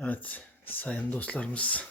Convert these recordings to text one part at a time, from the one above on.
Evet sayın dostlarımız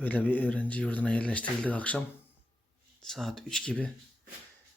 böyle bir öğrenci yurduna yerleştirildik akşam. Saat 3 gibi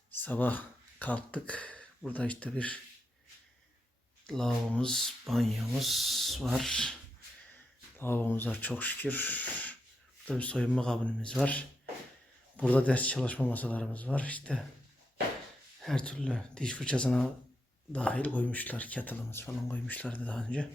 sabah kalktık. Burada işte bir lavabomuz, banyomuz var. Lavabomuz var çok şükür. Burada bir soyunma kabinimiz var. Burada ders çalışma masalarımız var. İşte her türlü diş fırçasına dahil koymuşlar. Kettle'ımız falan koymuşlardı daha önce.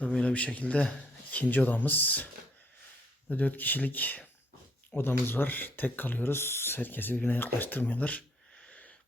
Burada böyle bir şekilde ikinci odamız. Dört kişilik odamız var. Tek kalıyoruz. Herkesi birbirine yaklaştırmıyorlar.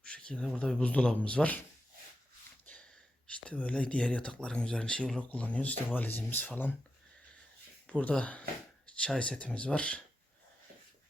Bu şekilde burada bir buzdolabımız var. İşte böyle diğer yatakların üzerine şey olarak kullanıyoruz. İşte valizimiz falan. Burada çay setimiz var.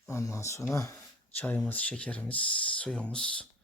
Ondan sonra çayımız, şekerimiz, suyumuz,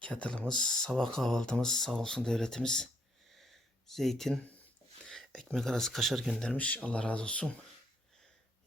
kettle'ımız, sabah kahvaltımız sağ olsun devletimiz. Zeytin, ekmek arası kaşar göndermiş. Allah razı olsun.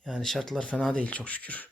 Yani şartlar fena değil çok şükür.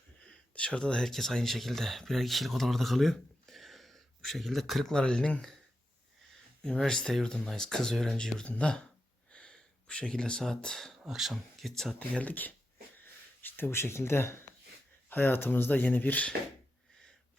Dışarıda da herkes aynı şekilde birer kişilik odalarda kalıyor. Bu şekilde Kırklareli'nin üniversite yurdundayız. Kız öğrenci yurdunda. Bu şekilde saat akşam geç saatte geldik. İşte bu şekilde hayatımızda yeni bir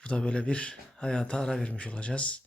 bu da böyle bir hayata ara vermiş olacağız.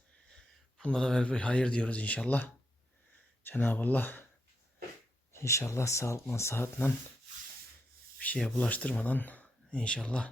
Bunda da böyle bir hayır diyoruz inşallah. Cenab-ı Allah inşallah sağlıkla sıhhatle bir şeye bulaştırmadan inşallah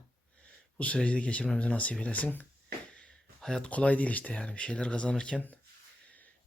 bu süreci de geçirmemizi nasip eylesin. Hayat kolay değil işte yani bir şeyler kazanırken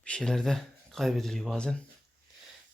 bir şeyler de kaybediliyor bazen.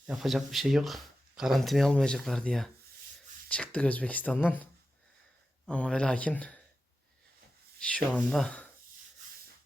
Yapacak bir şey yok. Karantinaya almayacaklar diye çıktık Özbekistan'dan. Ama ve lakin şu anda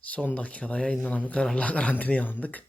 son dakikada yayınlanan bir kararla karantinaya alındık.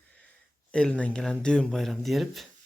Elinden gelen düğün bayram diyerek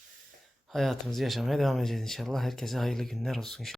hayatımızı yaşamaya devam edeceğiz inşallah. Herkese hayırlı günler olsun inşallah.